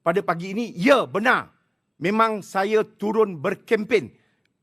pada pagi ini, ya benar. Memang saya turun berkempen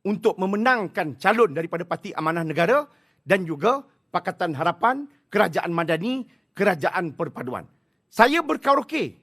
untuk memenangkan calon daripada Parti Amanah Negara dan juga Pakatan Harapan, Kerajaan Madani, Kerajaan Perpaduan. Saya berkaraoke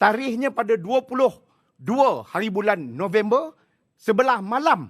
tarikhnya pada 22 hari bulan November sebelah malam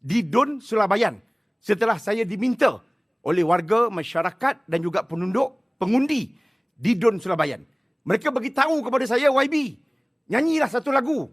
di Dun Sulabayan setelah saya diminta oleh warga masyarakat dan juga penduduk pengundi di Dun Sulabayan. Mereka beritahu kepada saya YB nyanyilah satu lagu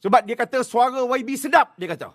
sebab dia kata suara YB sedap dia kata.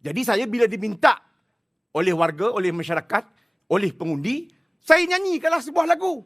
Jadi saya bila diminta oleh warga, oleh masyarakat, oleh pengundi, saya nyanyikanlah sebuah lagu.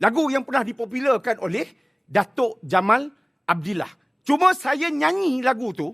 Lagu yang pernah dipopularkan oleh Datuk Jamal Abdillah. Cuma saya nyanyi lagu tu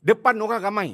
depan orang ramai.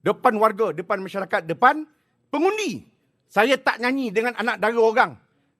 Depan warga, depan masyarakat, depan pengundi. Saya tak nyanyi dengan anak dara orang.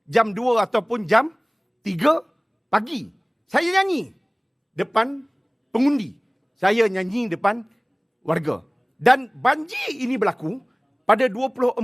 Jam 2 ataupun jam 3 pagi. Saya nyanyi depan pengundi. Saya nyanyi depan warga. Dan banjir ini berlaku pada 24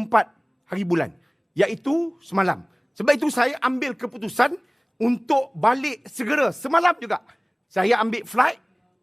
hari bulan. Iaitu semalam. Sebab itu saya ambil keputusan untuk balik segera. Semalam juga. Saya ambil flight.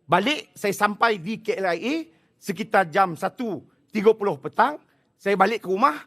Balik saya sampai di KLIA sekitar jam 1.30 petang. Saya balik ke rumah.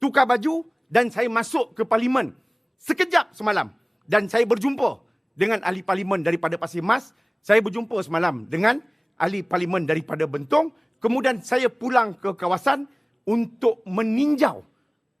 Tukar baju dan saya masuk ke parlimen. Sekejap semalam. Dan saya berjumpa dengan ahli parlimen daripada Pasir Mas. Saya berjumpa semalam dengan ahli parlimen daripada Bentong. Kemudian saya pulang ke kawasan untuk meninjau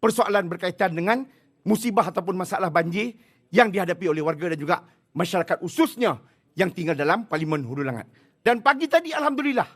persoalan berkaitan dengan musibah ataupun masalah banjir yang dihadapi oleh warga dan juga masyarakat khususnya yang tinggal dalam Parlimen Hulu Langat. Dan pagi tadi Alhamdulillah,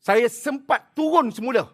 saya sempat turun semula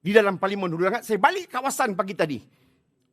di dalam Parlimen Hulu Langat. Saya balik kawasan pagi tadi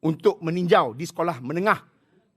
untuk meninjau di sekolah menengah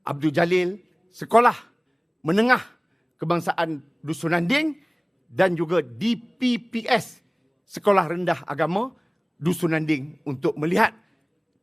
Abdul Jalil Sekolah Menengah Kebangsaan Dusun Nanding dan juga DPPS Sekolah Rendah Agama Dusun Nanding untuk melihat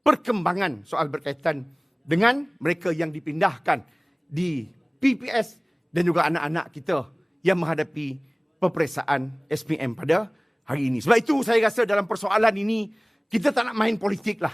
perkembangan soal berkaitan dengan mereka yang dipindahkan di PPS dan juga anak-anak kita yang menghadapi peperiksaan SPM pada hari ini. Sebab itu saya rasa dalam persoalan ini kita tak nak main politik lah.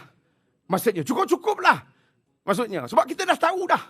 Maksudnya cukup-cukup lah. Maksudnya sebab kita dah tahu dah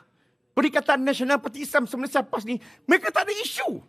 Perikatan Nasional Parti Islam Malaysia PAS ni, mereka tak ada isu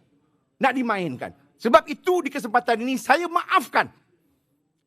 nak dimainkan. Sebab itu di kesempatan ini saya maafkan.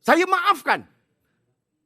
Saya maafkan.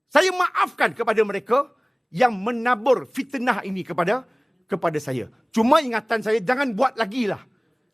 Saya maafkan kepada mereka yang menabur fitnah ini kepada kepada saya. Cuma ingatan saya jangan buat lagi lah.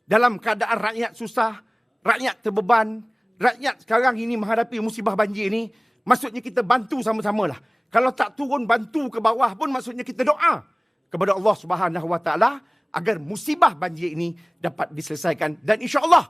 Dalam keadaan rakyat susah, rakyat terbeban, rakyat sekarang ini menghadapi musibah banjir ini, maksudnya kita bantu sama-sama lah. Kalau tak turun bantu ke bawah pun maksudnya kita doa kepada Allah Subhanahu Wa Taala agar musibah banjir ini dapat diselesaikan dan insya-Allah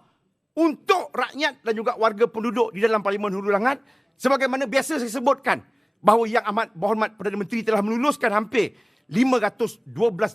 untuk rakyat dan juga warga penduduk di dalam Parlimen Hulu Langat sebagaimana biasa saya sebutkan bahawa yang amat berhormat Perdana Menteri telah meluluskan hampir 512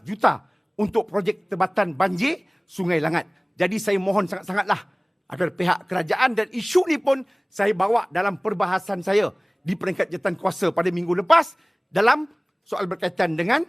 juta untuk projek tebatan banjir Sungai Langat. Jadi saya mohon sangat-sangatlah agar pihak kerajaan dan isu ini pun saya bawa dalam perbahasan saya di peringkat jatan kuasa pada minggu lepas dalam soal berkaitan dengan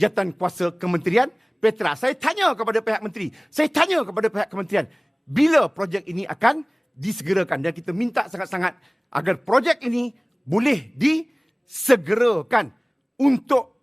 jatan kuasa Kementerian Petra. Saya tanya kepada pihak menteri, saya tanya kepada pihak kementerian, bila projek ini akan disegerakan dan kita minta sangat-sangat agar projek ini boleh disegerakan untuk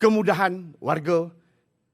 kemudahan warga,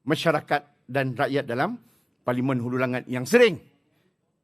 masyarakat dan rakyat dalam Parlimen Hulu Langat yang sering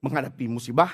menghadapi musibah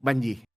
banjir.